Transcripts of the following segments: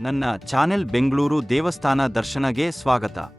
ನನ್ನ ಚಾನೆಲ್ ಬೆಂಗಳೂರು ದೇವಸ್ಥಾನ ದರ್ಶನಗೆ ಸ್ವಾಗತ.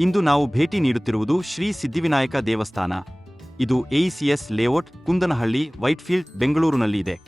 ಇಂದು ನಾವು ಭೇಟಿ ನೀಡುತ್ತಿರುವುದು ಶ್ರೀ ಸಿದ್ಧಿವಿನಾಯಕ ದೇವಸ್ಥಾನ. ಇದು ಎಇಸಿಎಸ್ ಲೇಔಟ್, ಕುಂದನಹಳ್ಳಿ, ವೈಟ್ಫೀಲ್ಡ್ ಬೆಂಗಳೂರಿನಲ್ಲಿ ಇದೆ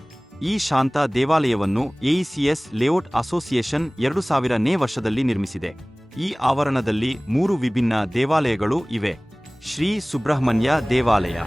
ಈ ಶಾಂತ ದೇವಾಲಯವನ್ನು ಎಇಸಿಎಸ್ ಲೇಔಟ್ ಅಸೋಸಿಯೇಷನ್ ಎರಡು ಸಾವಿರನೇ ವರ್ಷದಲ್ಲಿ ನಿರ್ಮಿಸಿದೆ. ಈ ಆವರಣದಲ್ಲಿ ಮೂರು ವಿಭಿನ್ನ ದೇವಾಲಯಗಳು ಇವೆ. ಶ್ರೀ ಸುಬ್ರಹ್ಮಣ್ಯ ದೇವಾಲಯ.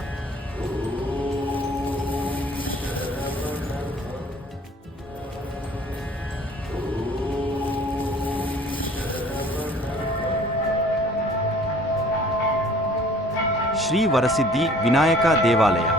ಶ್ರೀ ವರಸಿದ್ಧಿ ವಿನಾಯಕ ದೇವಾಲಯ.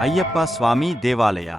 ಅಯ್ಯಪ್ಪ ಸ್ವಾಮಿ ದೇವಾಲಯ.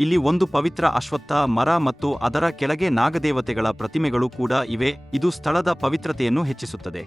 ಇಲ್ಲಿ ಒಂದು ಪವಿತ್ರ ಅಶ್ವತ್ಥ, ಮರ ಮತ್ತು ಅದರ ಕೆಳಗೆ ನಾಗದೇವತೆಗಳ ಪ್ರತಿಮೆಗಳು ಕೂಡ ಇವೆ. ಇದು ಸ್ಥಳದ ಪವಿತ್ರತೆಯನ್ನು ಹೆಚ್ಚಿಸುತ್ತದೆ.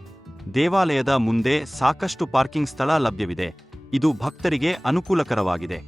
ದೇವಾಲಯದ ಮುಂದೆ ಸಾಕಷ್ಟು ಪಾರ್ಕಿಂಗ್ ಸ್ಥಳ ಲಭ್ಯವಿದೆ. ಇದು ಭಕ್ತರಿಗೆ ಅನುಕೂಲಕರವಾಗಿದೆ.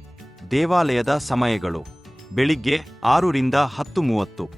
ದೇವಾಲಯದ ಸಮಯಗಳು. ಬೆಳಿಗ್ಗೆ ಆರರಿಂದ ಹತ್ತು ಮೂವತ್ತು.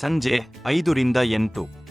ಸಂಜೆ ಐದರಿಂದ ಎಂಟು.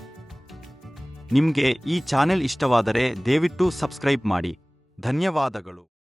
ನಿಮ್ಗೆ ಈ ಚಾನೆಲ್ ಇಷ್ಟವಾದರೆ ದಯವಿಟ್ಟು ಸಬ್ಸ್ಕ್ರೈಬ್ ಮಾಡಿ. ಧನ್ಯವಾದಗಳು.